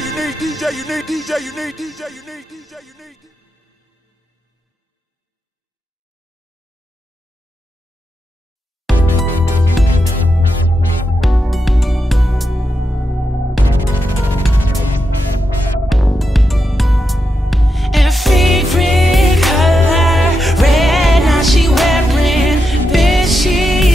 DJ, U-Neek DJ, U-Neek DJ, U-Neek DJ, U-Neek DJ, U-Neek DJ.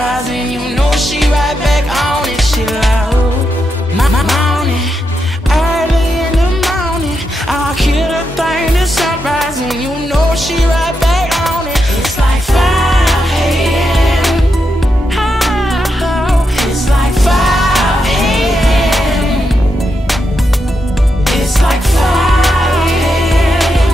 rising, you know.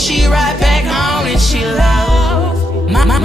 she right back home and She love my, my,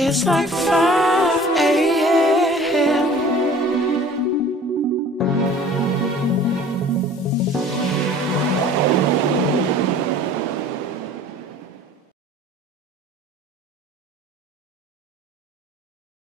It's like fire.